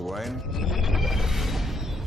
Wayne.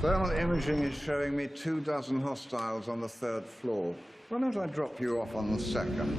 Thermal imaging is showing me two dozen hostiles on the third floor. Why don't I drop you off on the second?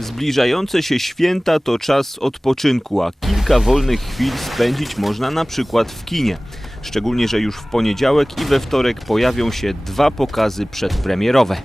Zbliżające się święta to czas odpoczynku, a kilka wolnych chwil spędzić można na przykład w kinie. Szczególnie, że już w poniedziałek i we wtorek pojawią się dwa pokazy przedpremierowe.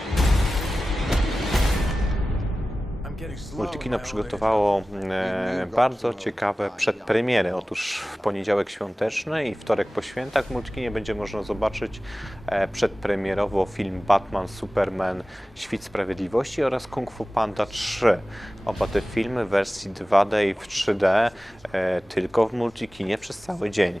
Multikino przygotowało e, bardzo ciekawe przedpremiery. Otóż w poniedziałek świąteczny i wtorek po świętach w Multikinie będzie można zobaczyć e, przedpremierowo film Batman, Superman, Świt Sprawiedliwości oraz Kung Fu Panda 3. Oba te filmy w wersji 2D i w 3D e, tylko w Multikinie przez cały dzień.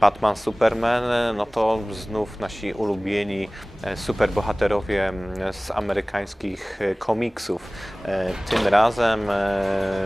Batman, Superman, no to znów nasi ulubieni superbohaterowie mm, z amerykańskich e, komiksów. E, Tym razem e,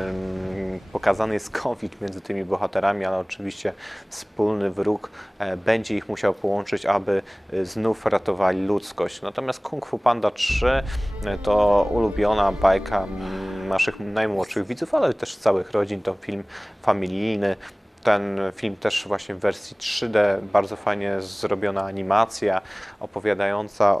mm, pokazany jest konflikt między tymi bohaterami, ale oczywiście wspólny wróg e, będzie ich musiał połączyć, aby e, znów ratowali ludzkość. Natomiast Kung Fu Panda 3 e, to ulubiona bajka mm, naszych najmłodszych widzów, ale też całych rodzin. To film familijny. Ten film też właśnie w wersji 3D, bardzo fajnie zrobiona animacja opowiadająca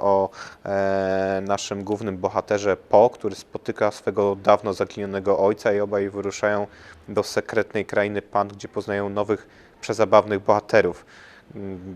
o e, naszym głównym bohaterze Po, który spotyka swego dawno zaginionego ojca i obaj wyruszają do sekretnej krainy Pan, gdzie poznają nowych, przezabawnych bohaterów.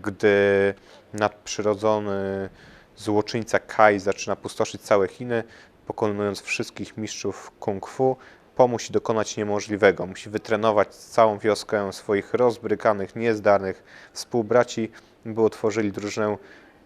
Gdy nadprzyrodzony złoczyńca Kai zaczyna pustoszyć całe Chiny, pokonując wszystkich mistrzów kung fu, Po musi dokonać niemożliwego. Musi wytrenować całą wioskę swoich rozbrykanych, niezdarnych współbraci, by utworzyli drużynę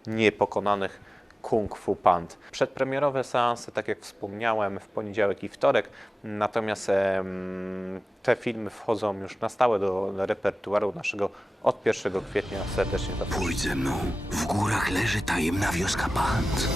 niepokonanych Kung Fu Pand. Przedpremierowe seanse, tak jak wspomniałem, w poniedziałek i wtorek, natomiast em, te filmy wchodzą już na stałe do repertuaru naszego od 1 kwietnia. Serdecznie zapraszam. Pójdź ze mną. W górach leży tajemna wioska Pant.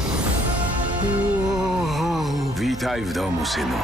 Witaj w domu, synu.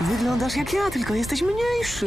Wyglądasz jak ja, tylko jesteś mniejszy.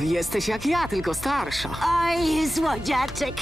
Jesteś jak ja, tylko starsza. Oj, słodziaczek.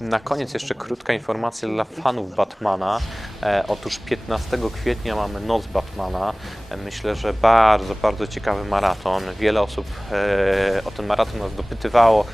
Na koniec jeszcze krótka informacja dla fanów Batmana. E, otóż 15 kwietnia mamy Noc Batmana. E, myślę, że bardzo, bardzo ciekawy maraton. Wiele osób e, o ten maraton nas dopytywało.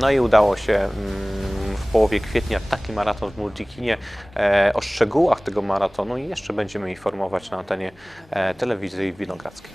No i udało się mm, połowie kwietnia taki maraton w Multikinie. E, o szczegółach tego maratonu i jeszcze będziemy informować na antenie e, telewizji Winogradzkiej.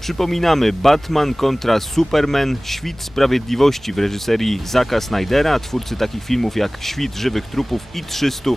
Przypominamy Batman kontra Superman, Świt Sprawiedliwości w reżyserii Zacka Snydera, twórcy takich filmów jak Świt Żywych Trupów i 300.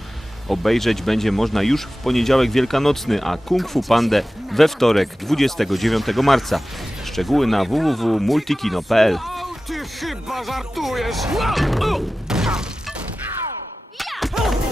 Obejrzeć będzie można już w poniedziałek wielkanocny, a Kung Fu Pandę we wtorek 29 marca. Szczegóły na www.multikino.pl Ty chyba żartujesz!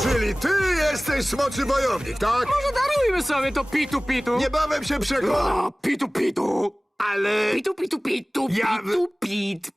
Czyli ty jesteś smoczy wojownik, tak? Może darujmy sobie to pitu pitu? Niebawem się przekonam, O, pitu pitu! ale Pitu pitu pitu, Ja- pitu pit.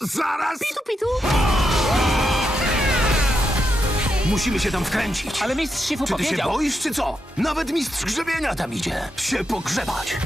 zaraz... Pitu pitu! Musimy się tam wkręcić. Ale mistrz się Czy ty się powiedział. boisz, czy co? Nawet mistrz grzebienia tam idzie. Się pogrzebać.